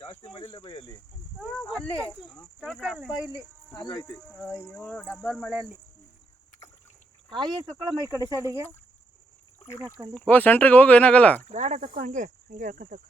ಜಾಸ್ತಿ ಮಳಿಲ್ಲ ಬೈ ಅಲ್ಲಿ ಅಲ್ಲಿ ಇಲ್ಲಿ ಅಯ್ಯೋ ಡಬ್ಬಲ್ ಮಳೆ ಅಲ್ಲಿ ಕಾಯಿ ತಗೊಳಮ್ಮ ಈ ಕಡೆ ಸೈಡಿಗೆ ನೀರು ಹಾಕೊಂಡು ಓ ಸೆಂಟ್ರಿಗೆ ಹೋಗು ಏನಾಗಲ್ಲ? ಬೇಡ ತಕೊ ಹಂಗೆ ಹಂಗೆ ಹಾಕೊಂಡು ತಕೊ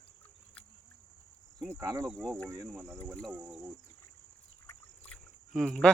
ಸುಮ್ ಕಾಲೊಳಗೆ ಹೋಗು ಏನು ಮಾಡಲ್ಲ ಅವೆಲ್ಲ ಹೋಗುತ್ತೆ ಹ್ಞೂ ಬಾ.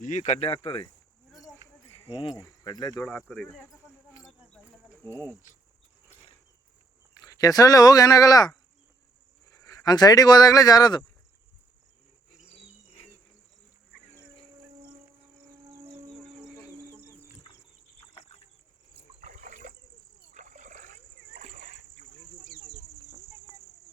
ಈ ಕಡ್ಲೆ ಹಾಕ್ತಾರೆ. ಹ್ಞೂ ಕಡ್ಲೆ ಜೋಳ ಹಾಕ್ತಾರೆ ಈಗ. ಹ್ಞೂ. ಕೆಸರಲ್ಲೇ ಹೋಗಿ ಏನಾಗಲ್ಲ. ಹಂಗೆ ಸೈಡಿಗೆ ಹೋದಾಗಲೇ ಜಾರೋದು.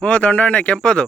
ಹ್ಞೂ ತೊಂಡಣ್ಣೆ ಕೆಂಪದು.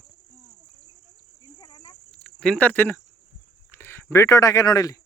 ತಿಂತಾರೆ ತಿನ್ನು. ಬೀಟ್ರೋಟ್ ಹಾಕ್ಯಾರ ನೋಡಿ ಇಲ್ಲಿ